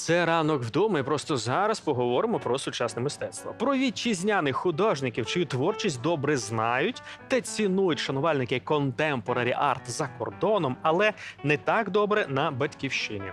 Це ранок вдома. І просто зараз поговоримо про сучасне мистецтво. Про вітчизняних художників, чию творчість добре знають та цінують шанувальники контемпорарі арт за кордоном, але не так добре на батьківщині.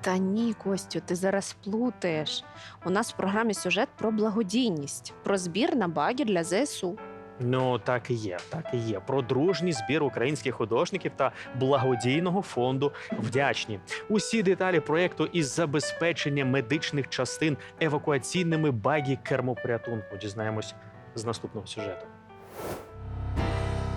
Та ні, Костю, ти зараз плутаєш. У нас в програмі сюжет про благодійність, про збір на баги для ЗСУ. Ну так і є, так і є. Про дружній збір українських художників та благодійного фонду вдячні. Усі деталі проєкту із забезпечення медичних частин евакуаційними багі кермопорятунку дізнаємось з наступного сюжету.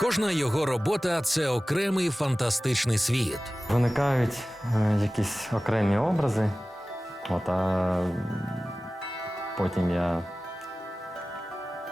Кожна його робота це окремий фантастичний світ. Виникають е, якісь окремі образи, от, а потім я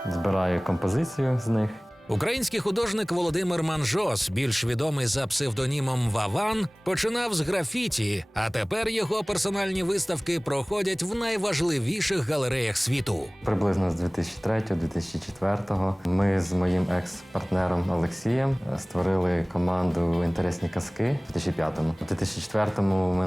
збираю композицію з них. Український художник Володимир Манжос, більш відомий за псевдонімом Ваван, починав з графіті, а тепер його персональні виставки проходять в найважливіших галереях світу. Приблизно з 2003-2004 ми з моїм екс-партнером Олексієм е, створили команду Інтересні казки в 2005-му. У 2004-му ми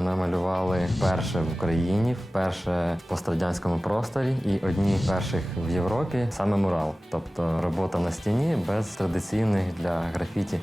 намалювали вперше в Україні, вперше в пострадянському просторі і одні перших в Європі саме мурал, тобто робота на стіні без традиційних для графіті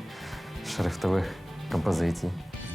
шрифтових композицій.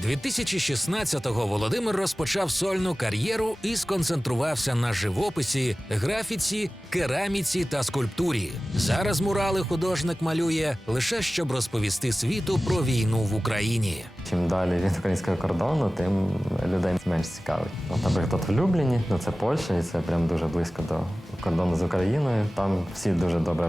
2016-го Володимир розпочав сольну кар'єру і сконцентрувався на живописі, графіці, кераміці та скульптурі. Зараз мурали художник малює лише щоб розповісти світу про війну в Україні. Чим далі від українського кордону, тим людей менш цікавить. От, наприклад, в Любліні, ну це Польща, і це прям дуже близько до кордону з Україною. Там всі дуже добре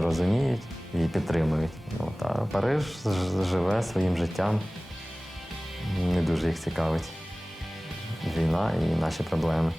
розуміють і підтримують. От, а Париж живе своїм життям. Не дуже їх цікавить війна і наші проблеми.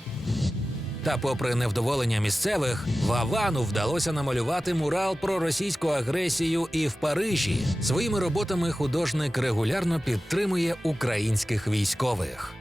Та, попри невдоволення місцевих, Вавану вдалося намалювати мурал про російську агресію і в Парижі. Своїми роботами художник регулярно підтримує українських військових.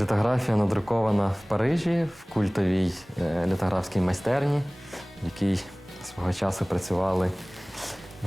Літографія надрукована в Парижі в культовій е, літографській майстерні, в якій свого часу працювали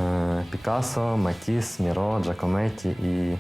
е, Пікассо, Матіс, Міро, Джакометті і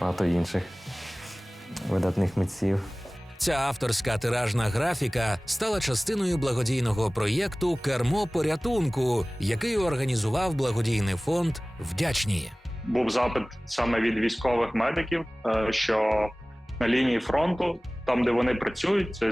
багато інших видатних митців. Ця авторська тиражна графіка стала частиною благодійного проєкту Кермо порятунку, який організував благодійний фонд Вдячні. був запит саме від військових медиків, е, що на лінії фронту, там де вони працюють, це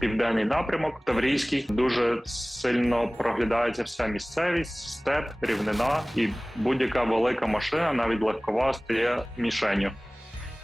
південний напрямок, Таврійський, дуже сильно проглядається вся місцевість, степ, рівнина, і будь-яка велика машина, навіть легкова, стає мішенню.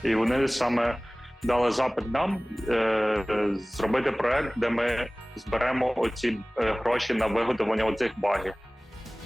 І вони саме дали запит нам е, зробити проект, де ми зберемо оці е, гроші на виготовлення оцих багів.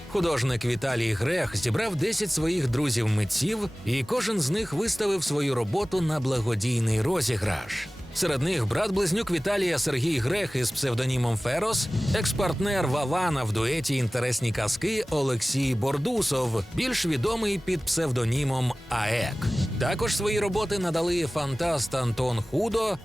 Художник Віталій Грех зібрав 10 своїх друзів-митців, і кожен з них виставив свою роботу на благодійний розіграш. Серед них брат-близнюк Віталія Сергій Грех із псевдонімом Ферос, екс-партнер Вавана в дуеті інтересні казки Олексій Бордусов, більш відомий під псевдонімом АЕК. Також свої роботи надали фантаст Антон Худо,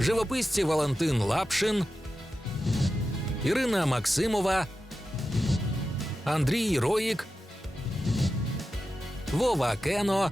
живописці Валентин Лапшин, Ірина Максимова, Андрій Роїк, Вова Кено,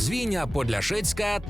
Дзвіня Подляшецька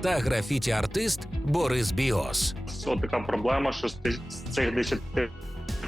та графіті-артист Борис Біос. От така проблема, що з цих 10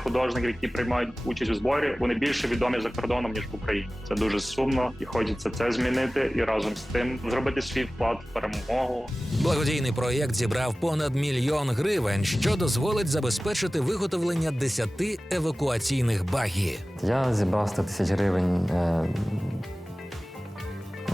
художників, які приймають участь у зборі, вони більше відомі за кордоном ніж в Україні. Це дуже сумно, і хочеться це змінити і разом з тим зробити свій вклад в перемогу. Благодійний проєкт зібрав понад мільйон гривень, що дозволить забезпечити виготовлення 10 евакуаційних багі. Я зібрав 100 тисяч гривень е,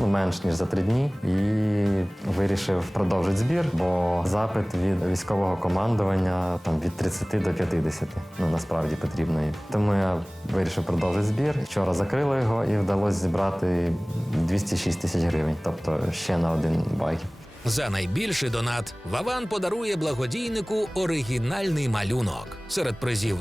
ну, менш ніж за три дні і вирішив продовжити збір, бо запит від військового командування там від 30 до 50. Ну насправді потрібно. Тому я вирішив продовжити збір. Вчора закрили його і вдалося зібрати 206 тисяч гривень, тобто ще на один байк. За найбільший донат Ваван подарує благодійнику оригінальний малюнок. Серед призів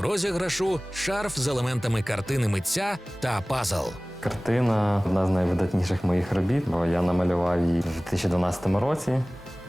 розіграшу шарф з елементами картини митця та пазл. Картина одна з найвидатніших моїх робіт, бо я намалював її в 2012 році.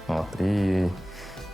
От, і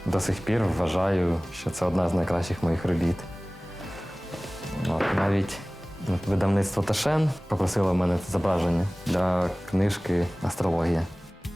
до сих пір вважаю, що це одна з найкращих моїх робіт. От, навіть видавництво Ташен попросило мене це зображення для книжки Астрологія.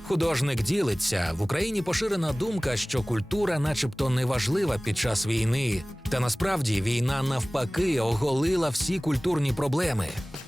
Художник ділиться в Україні поширена думка, що культура, начебто, не важлива під час війни. Та насправді війна навпаки оголила всі культурні проблеми.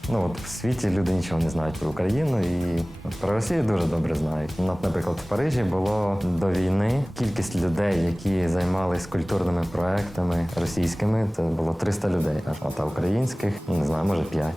Ну от в світі люди нічого не знають про Україну і про Росію дуже добре знають. Ну, наприклад, в Парижі було до війни кількість людей, які займалися культурними проектами російськими, це було 300 людей. аж. А українських, ну не знаю, може 5.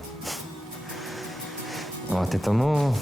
От і тому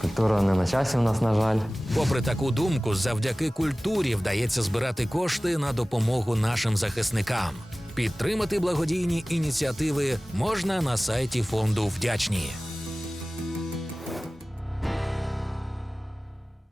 культура не на часі в нас, на жаль. Попри таку думку, завдяки культурі вдається збирати кошти на допомогу нашим захисникам. Підтримати благодійні ініціативи можна на сайті фонду Вдячні.